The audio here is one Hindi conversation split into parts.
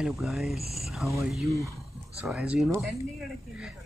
Hello guys, how are you? So as you know,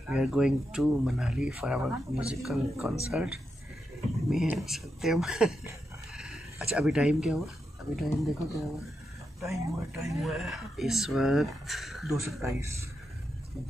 we are going to Manali for our musical concert. Me and Satyam. अच्छा अभी टाइम क्या हुआ अभी टाइम देखो क्या हुआ टाइम हुआ टाइम हुआ इस वक्त दो सत्ताईस।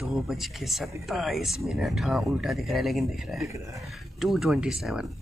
दो बज के सत्ताईस मिनट। हाँ उल्टा दिख रहा है लेकिन दिख रहा है। दिख रहा है। Two twenty seven.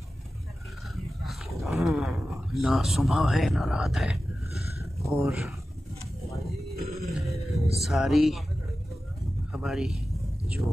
ना सुबह है ना रात है। और सारी हमारी जो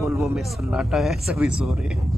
वोल्वो में सन्नाटा है, सभी सो रहे हैं।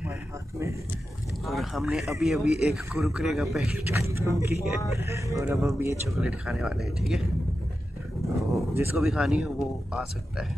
हमारे हाथ में। और हमने अभी अभी एक कुरकुरे का पैकेट खत्म किया है। और अब हम ये चॉकलेट खाने वाले हैं, ठीक है? तो जिसको भी खानी हो, वो आ सकता है।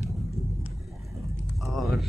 और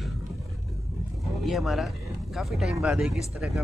ये हमारा काफ़ी टाइम बाद एक इस तरह का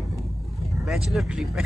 बैचलर ट्रिप है,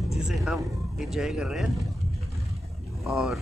जिसे हम एंजॉय कर रहे हैं। और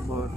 बहुत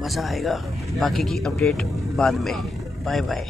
मज़ा आएगा। बाकी की अपडेट बाद में। बाय बाय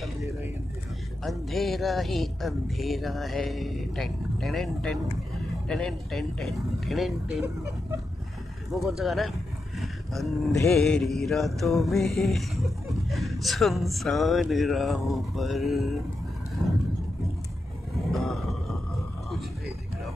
अंधेरा ही अंधेरा है। Ten ten ten ten ten ten ten ten. वो कौन सा गाना है? अंधेरी रातों में सुनसान राहों पर। कुछ नहीं दिख रहा।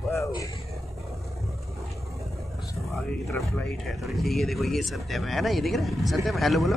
आगे की तरफ़ फ़्लाइट है, थोड़ी सी। ये देखो, ये सत्यम है ना? ये दिख रहा है? सत्यम हेलो बोलो।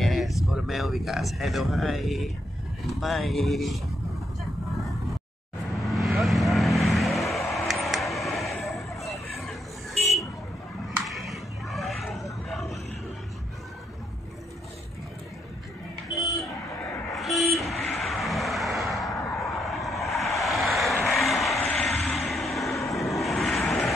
यस और मैं हूँ Vikas. Hello hi bye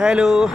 hello.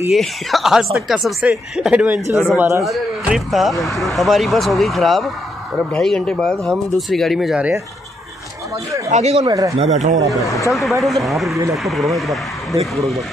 ये आज तक का सबसे एडवेंचरस हमारा ट्रिप था। हमारी बस हो गई खराब और अब ढाई घंटे बाद हम दूसरी गाड़ी में जा रहे हैं। आगे कौन बैठ रहा है? मैं बैठ रहा हूँ आप हो। चल तू बैठ उधर बार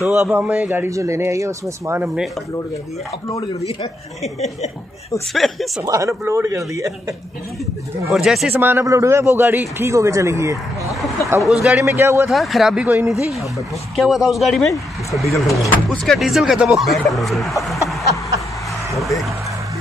तो अब हमें गाड़ी जो लेने आई है उसमें सामान हमने अपलोड कर दिया। अपलोड कर दिया। उसमें सामान अपलोड कर दिया। और जैसे ही सामान अपलोड हुआ वो गाड़ी ठीक होके चली गई है। अब उस गाड़ी में क्या हुआ था? खराबी कोई नहीं थी? क्या हुआ था उस गाड़ी में? इसका डीजल खत्म उसका डीजल खत्म हो गया।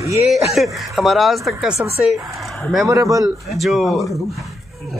ये हमारा आज तक का सबसे मेमोरेबल जो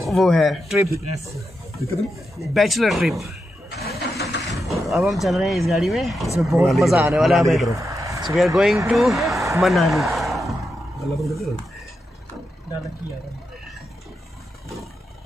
वो है ट्रिप बैचलर ट्रिप अब हम चल रहे हैं इस गाड़ी में इसमें बहुत मज़ा आने वाला है हमें। So we are going to Manali.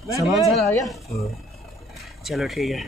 सामान सर आ गया? चलो ठीक है।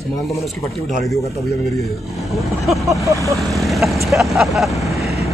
सामान तो मैंने उसकी पट्टी उठा ली थी होगा तभी अभी मेरी है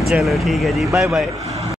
चलो ठीक है जी बाय बाय